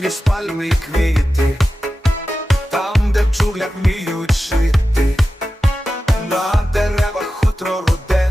крізь пальми і квіти, там, де в джунглях вміють жити, на деревах хутро руде,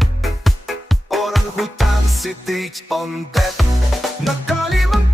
орангутан сидить онде. На Калімантані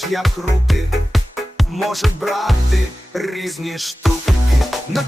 теж як крути, можуть брати різні штуки. На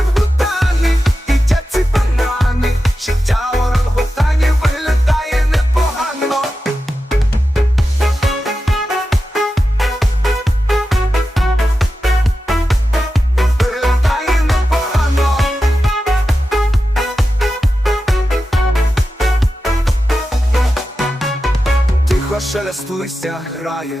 Тихо шелест листя грає,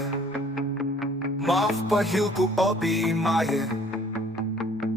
мавпа гілку обіймає,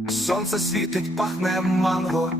сонце світить, пахне манго,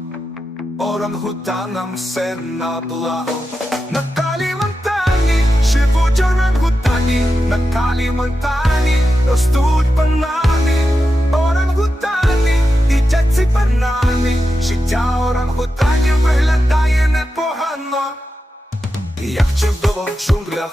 орангутанам все на благо. На Калімантані живуть орангутані, на Калімантані ростуть банани, орангутани, їдять ці банани, життя орангутанів виглядає непогано. Як чудово в джунглях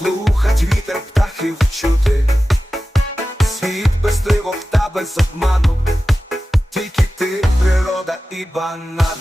слухать вітер птахів чути, світ без тривог та без обману, тільки ти, природа і банан.